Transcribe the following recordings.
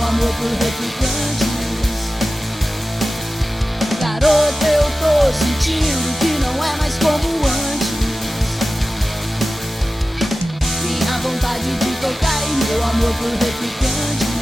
amor por replicantes. Garota, eu tô sentindo que não é mais como antes. Minha vontade de tocar e meu amor por replicantes.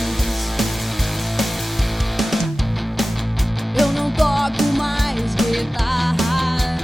Eu não toco mais guitarra.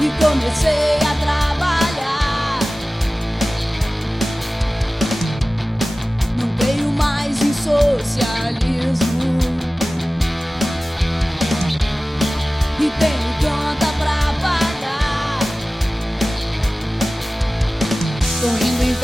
E comecei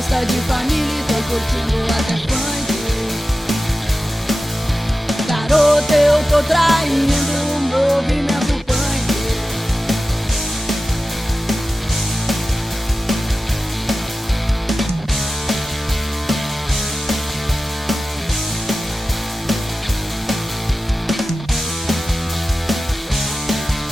festa de família e tô curtindo até funk.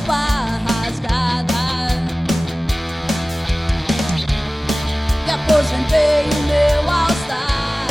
Roupa rasgada. E aposentei o meu All-Star.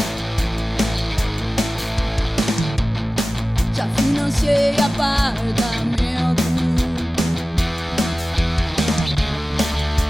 Já financiei apartamento.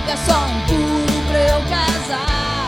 E é só um pulo pra eu casar.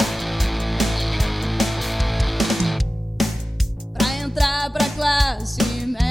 Pra entrar pra classe média.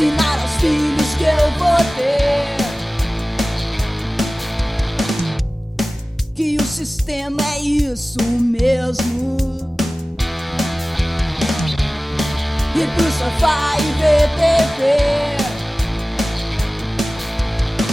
Ensinar aos filhos que eu vou ter. Que o sistema é isso mesmo. Ir pro sofá e ver TV.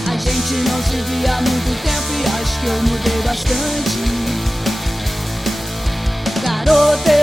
A gente não se via há muito tempo e acho que eu mudei bastante. Garota,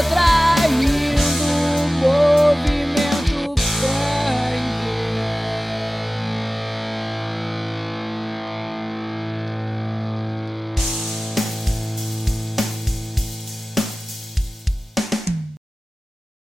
movimento